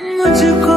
मुझको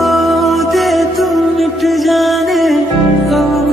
दे तू मिट जाने,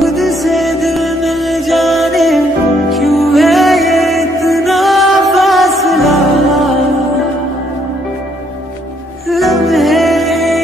खुद से दिल मिल जाने। क्यों है ये इतना फासला? लम्हे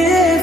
ये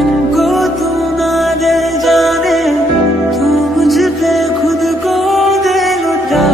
इनको तू ना दे जाने। तू मुझ पे खुद को दे लुटा।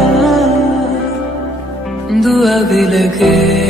दुआ भी लगे।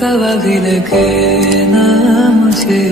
तवा भी लगे ना मुझे,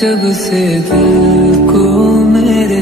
जब से दिल को मेरे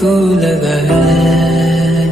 तू लगा है।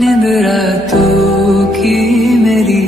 नींद रातों की मेरी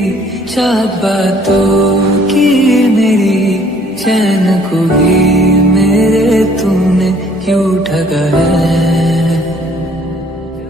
चाह बातों की मेरी, चैन को भी मेरे तूने क्यों ठगा है?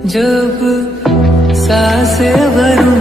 जब साँसें भरूं